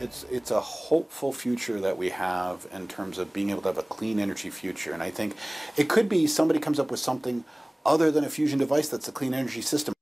it's it's a hopeful future that we have in terms of being able to have a clean energy future. And I think it could be somebody comes up with something other than a fusion device that's a clean energy system.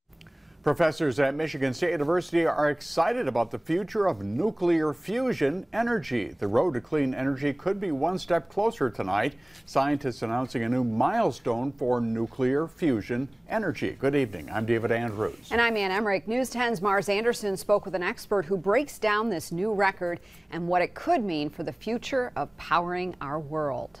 Professors at Michigan State University are excited about the future of nuclear fusion energy. The road to clean energy could be one step closer tonight. Scientists announcing a new milestone for nuclear fusion energy. Good evening. I'm David Andrews. And I'm Ann Emmerich. News 10's Mars Anderson spoke with an expert who breaks down this new record and what it could mean for the future of powering our world.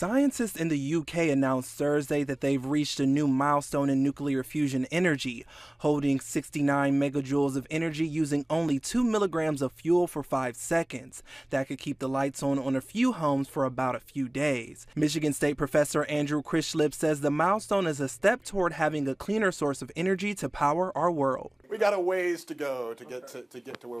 Scientists in the UK announced Thursday that they've reached a new milestone in nuclear fusion energy, holding 69 megajoules of energy using only 2 milligrams of fuel for 5 seconds. That could keep the lights on on a few homes for about a few days. Michigan State professor Andrew Christlieb says the milestone is a step toward having a cleaner source of energy to power our world. We got a ways to go to get to, to get to where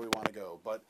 we want to go, but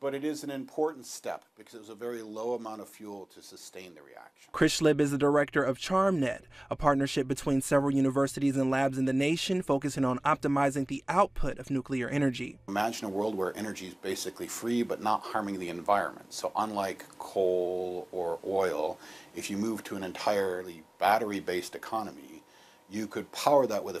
but it is an important step because it was a very low amount of fuel to sustain the reaction. Christlieb is the director of CharmNet, a partnership between several universities and labs in the nation focusing on optimizing the output of nuclear energy. Imagine a world where energy is basically free but not harming the environment. So unlike coal or oil, if you move to an entirely battery-based economy, you could power that with a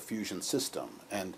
fusion system and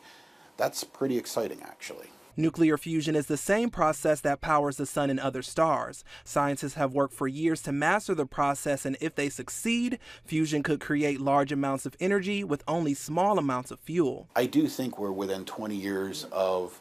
that's pretty exciting actually. Nuclear fusion is the same process that powers the sun and other stars. Scientists have worked for years to master the process, and if they succeed, fusion could create large amounts of energy with only small amounts of fuel. I do think we're within 20 years of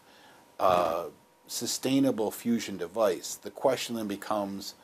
uh, sustainable fusion device. The question then becomes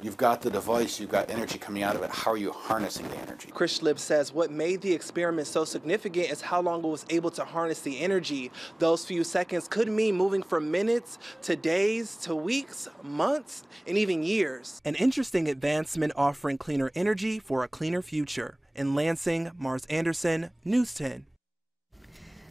You've got the device, you've got energy coming out of it. How are you harnessing the energy? Christlieb says what made the experiment so significant is how long it was able to harness the energy. Those few seconds could mean moving from minutes to days to weeks, months, and even years. An interesting advancement offering cleaner energy for a cleaner future. In Lansing, Mars Anderson, News 10.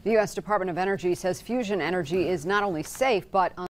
The U.S. Department of Energy says fusion energy is not only safe, but